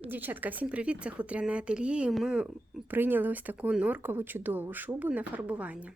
Дівчатка, всім привіт! Це хутряне ательє. І ми прийняли ось таку норкову чудову шубу на фарбування.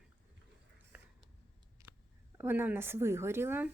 Вона в нас вигоріла.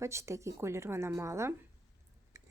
Бачите, який колір вона мала,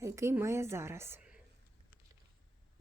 який має зараз.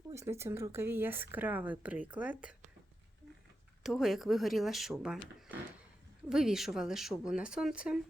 Ось на цьому рукаві яскравий приклад того, як вигоріла шуба. Вивішували шубу на сонце,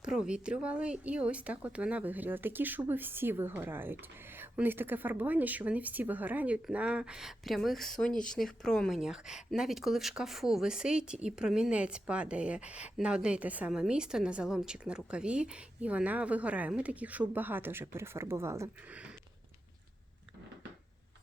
провітрювали, і ось так от вона вигоріла. Такі шуби всі вигорають. У них таке фарбування, що вони всі вигорають на прямих сонячних променях. Навіть коли в шкафу висить і промінець падає на одне й те саме місто, на заломчик на рукаві, і вона вигорає. Ми таких шуб багато вже перефарбували.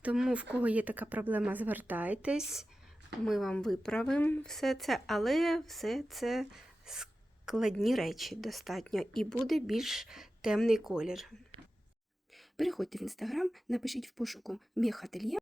Тому в кого є така проблема, звертайтесь, ми вам виправимо все це, але все це складні речі достатньо і буде більш темний колір. Переходьте в інстаграм, напишіть в пошуку Мехательє,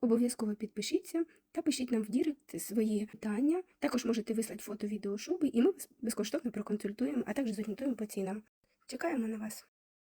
обов'язково підпишіться та пишіть нам в дірект свої питання. Також можете вислати фото відео шуби, і ми вас безкоштовно проконсультуємо, а також зорієнтуємо по цінам. Чекаємо на вас.